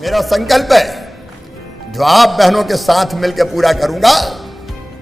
मेरा संकल्प है जो आप बहनों के साथ मिलकर पूरा करूँगा।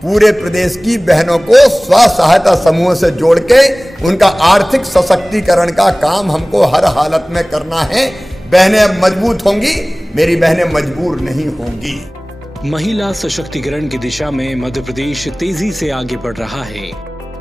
पूरे प्रदेश की बहनों को स्व सहायता समूह से जोड़ के उनका आर्थिक सशक्तिकरण का काम हमको हर हालत में करना है। बहनें मज़बूत होंगी, मेरी बहनें मजबूर नहीं होंगी। महिला सशक्तिकरण की दिशा में मध्य प्रदेश तेज़ी से आगे बढ़ रहा है।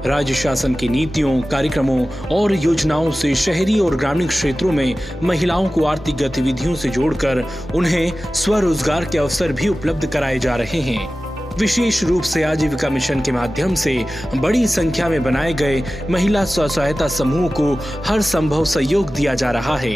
राज्य शासन की नीतियों, कार्यक्रमों और योजनाओं से शहरी और ग्रामीण क्षेत्रों में महिलाओं को आर्थिक गतिविधियों से जोड़कर उन्हें स्वरोजगार के अवसर भी उपलब्ध कराए जा रहे हैं। विशेष रूप से आजीविका मिशन के माध्यम से बड़ी संख्या में बनाए गए महिला स्व सहायता समूह को हर संभव सहयोग दिया जा रहा है।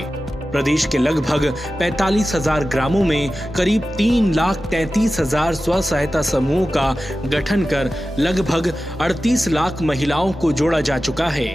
प्रदेश के लगभग पैतालीस हज़ार ग्रामों में करीब तीन लाख तैतीस हज़ार स्व सहायता समूहों का गठन कर लगभग 38 लाख महिलाओं को जोड़ा जा चुका है।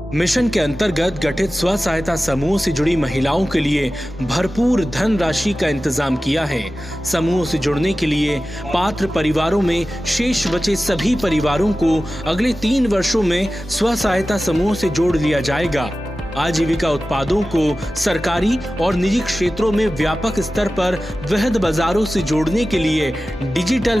मिशन के अंतर्गत गठित स्व सहायता समूह से जुड़ी महिलाओं के लिए भरपूर धन राशि का इंतज़ाम किया है। समूह से जुड़ने के लिए पात्र परिवारों में शेष बचे सभी परिवारों को अगले तीन वर्षों में स्व सहायता समूह से जोड़ लिया जाएगा। आजीविका उत्पादों को सरकारी और निजी क्षेत्रों में व्यापक स्तर पर वृहद बाजारों से जोड़ने के लिए डिजिटल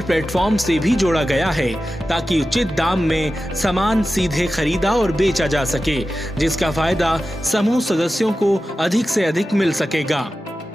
प्लेटफॉर्म से भी जोड़ा गया है, ताकि उचित दाम में सामान सीधे खरीदा और बेचा जा सके, जिसका फ़ायदा समूह सदस्यों को अधिक से अधिक मिल सकेगा।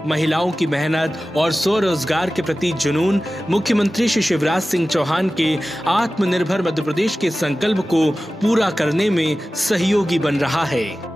महिलाओं की मेहनत और स्वरोजगार के प्रति जुनून मुख्यमंत्री श्री शिवराज सिंह चौहान के आत्मनिर्भर मध्य प्रदेश के संकल्प को पूरा करने में सहयोगी बन रहा है।